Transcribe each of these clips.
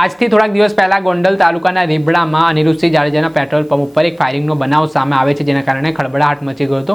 આજથી થોડાક દિવસ પહેલા ગોંડલ તાલુકાના રીબડામાં અનિરુદ્ધસિંહ જાડેજાના પેટ્રોલ પંપ ઉપર એક ફાયરિંગનો બનાવ સામે આવે છે, જેના કારણે ખળબળાટ મચી ગયો હતો.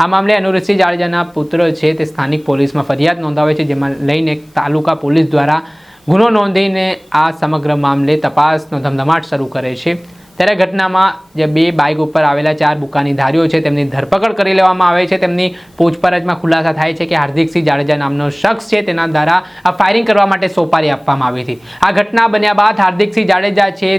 આ મામલે અનિરુદ્ધસિંહ જાડેજાના પુત્ર છે, તે સ્થાનિક પોલીસમાં ફરિયાદ નોંધાવે છે, જેમાં લઈને તાલુકા પોલીસ દ્વારા ગુનો નોંધીને આ સમગ્ર મામલે તપાસનો ધમધમાટ શરૂ કરે છે. ત્યારે ઘટનામાં જે બે બાઇક ઉપર આવેલા ચાર બુકાની ધારીઓ છે, તેમની ધરપકડ કરી લેવામાં આવે છે. તેમની પૂછપરછમાં ખુલાસા થાય છે કે હાર્દિકસિંહ જાડેજા નામનો શખ્સ છે, તેના દ્વારા આ ફાયરિંગ કરવા માટે સોપારી આપવામાં આવી હતી. આ ઘટના બન્યા બાદ હાર્દિકસિંહ જાડેજા છે,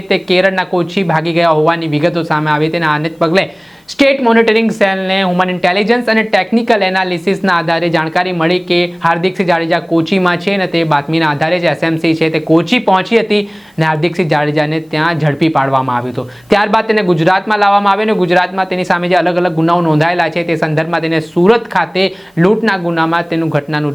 તે કેરળના કોચી ભાગી ગયા હોવાની વિગતો સામે આવી હતી અને આને પગલે સ્ટેટ મોનિટરિંગ સેલને હ્યુમન ઇન્ટેલિજન્સ અને ટેકનિકલ એનાલિસિસના આધારે જાણકારી મળી કે હાર્દિકસિંહ જાડેજા કોચીમાં છે અને તે બાતમીના આધારે જ એસએમસી છે. તે કોચી પહોંચી હતી અને હાર્દિકસિંહ જાડેજાને ત્યાં ઝડપી પાડવામાં આવ્યો હતો. ત્યારબાદ તેને ગુજરાતમાં લાવવામાં આવ્યો અને ગુજરાતમાં તેની સામે જે અલગ અલગ ગુનાઓ નોંધાયેલા છે તે સંદર્ભમાં તેને સુરત ખાતે લૂંટના ગુનામાં તેનું ઘટનાનું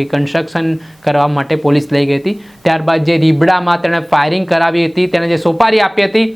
રિકન્સ્ટ્રક્શન કરવા માટે પોલીસ લઈ ગઈ હતી. ત્યારબાદ જે રીબડામાં તેણે ફાયરિંગ કરાવી હતી તેણે જે સોપારી આપી હતી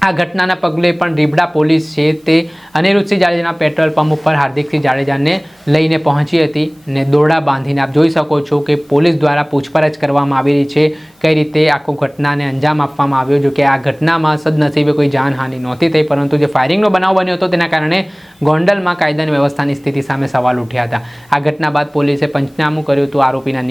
આ ઘટનાના પગલે પણ રીબડા પોલીસ છે તે અનિરુદ્ધસિંહ જાડેજાના પેટ્રોલ પંપ ઉપર હાર્દિકસિંહ જાડેજાને લઈને પહોંચી હતી ને દોરડા બાંધીને આપ જોઈ શકો છો કે પોલીસ દ્વારા પૂછપરછ કરવામાં આવી રહી છે કઈ રીતે આખો ઘટનાને અંજામ આપવામાં આવ્યો જો કે આ ઘટનામાં સદનસીબે કોઈ જાનહાનિ નહોતી થઈ, પરંતુ જે ફાયરિંગનો બનાવ બન્યો હતો તેના કારણે ગોંડલમાં કાયદાની વ્યવસ્થાની સ્થિતિ સામે સવાલ ઉઠ્યા હતા. આ ઘટના બાદ પોલીસે પંચનામું કર્યું હતું, આરોપીના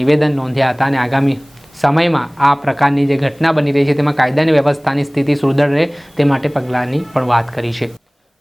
નિવેદન નોંધ્યા હતા અને આગામી સમયમાં આ પ્રકારની જે ઘટના બની રહી છે, તેમાં કાયદાની વ્યવસ્થાની સ્થિતિ સુદૃઢ રહે, તે માટે પગલાંની પણ વાત કરી છે.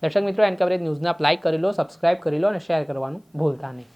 દર્શક મિત્રો, એન કવરેજ ન્યૂઝને લાઇક કરી લો સબસ્ક્રાઇબ કરી લો અને શેર કરવાનું ભૂલતા નહીં.